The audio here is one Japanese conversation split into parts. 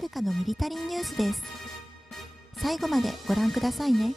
はるかのミリタリーニュースです。最後までご覧くださいね。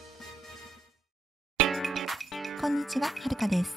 こんにちははるかです。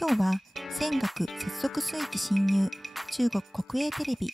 今日は尖閣接続水域侵入中国国営テレビ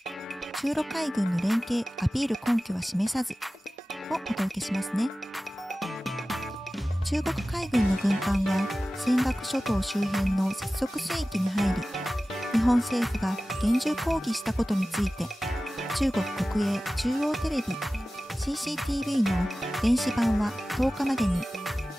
中ロ海軍の連携アピール根拠は示さずをお届けしますね。中国海軍の軍艦が尖閣諸島周辺の接続水域に入り日本政府が厳重抗議したことについて中国国営中央テレビ CCTV の電子版は10日までに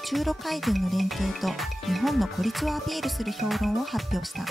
中ロ海軍の連携と日本の孤立をアピールする評論を発表した。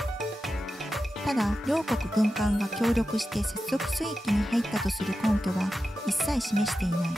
ただ両国軍艦が協力して接続水域に入ったとする根拠は一切示していない。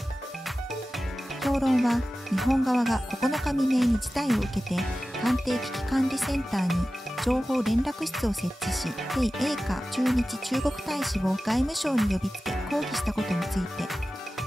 評論は日本側が9日未明に事態を受けて官邸危機管理センターに情報連絡室を設置し米英華駐日中国大使を外務省に呼びつけ抗議したことについて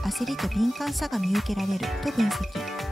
焦りと敏感さが見受けられると分析。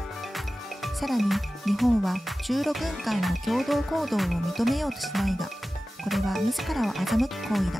さらに日本は中ロ軍艦の共同行動を認めようとしないがこれは自らを欺く行為だ。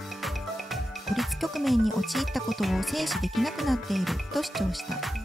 孤立局面に陥ったことを制止できなくなっていると主張した。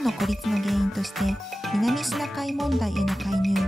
本の孤立の原因として南シナ海問題への介入や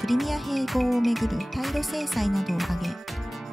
クリミア併合をめぐる対ロ制裁などを挙げ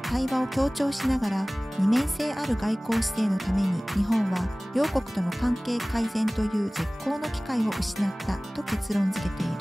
対話を強調しながら二面性ある外交姿勢のために日本は両国との関係改善という絶好の機会を失ったと結論付けている。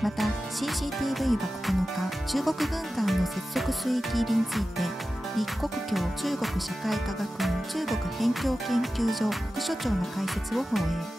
また CCTV は9日中国軍艦の接続水域入りについて立国境中国社会科学院中国辺境研究所副所長の解説を放映。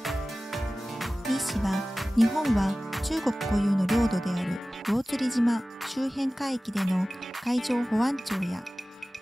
李氏は日本は中国固有の領土である魚釣島周辺海域での海上保安庁や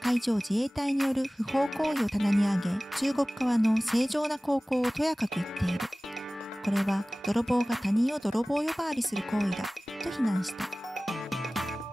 海上自衛隊による不法行為を棚に上げ中国側の正常な航行をとやかく言っている。これは泥棒が他人を泥棒呼ばわりする行為だと非難した。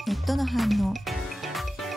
ネットの反応。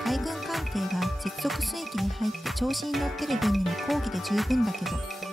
海軍艦艇が接続水域に入って調子に乗ってる分には抗議で十分だけど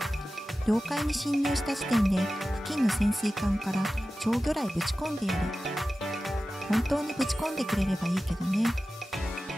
領海に侵入した時点で付近の潜水艦から超魚雷ぶち込んでやる。本当にぶち込んでくれればいいけどね。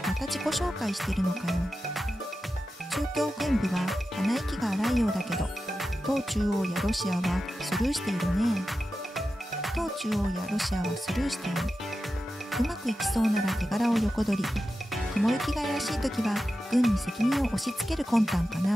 また自己紹介してるのかよ。中共軍部は鼻息が荒いようだけど党中央やロシアはスルーしているね。党中央やロシアはスルーしている。うまくいきそうなら手柄を横取り。雲行きが怪しい時は軍に責任を押し付ける魂胆かな。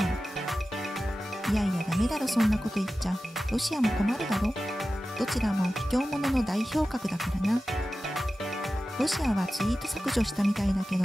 いやいやダメだろそんなこと言っちゃ。ロシアも困るだろ。どちらも卑怯者の代表格だからな。ロシアはツイート削除したみたいだけど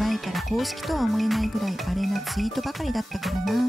前から公式とは思えないぐらいアレなツイートばかりだったからな。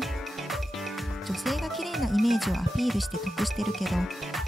女性が綺麗なイメージをアピールして得してるけど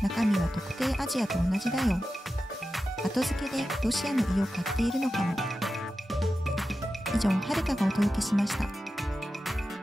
中身は特定アジアと同じだよ。後付けでロシアの意を買っているのかも。以上はるかがお届けしました。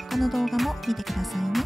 他の動画も見てくださいね。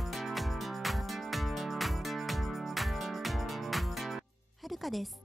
はるかです。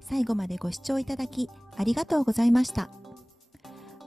最後までご視聴いただきありがとうございました。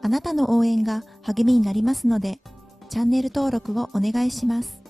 あなたの応援が励みになりますのでチャンネル登録をお願いします。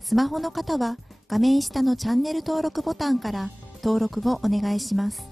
スマホの方は画面下のチャンネル登録ボタンから登録をお願いします。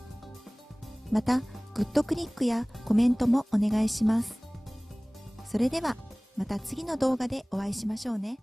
またグッドクリックやコメントもお願いします。それではまた次の動画でお会いしましょうね。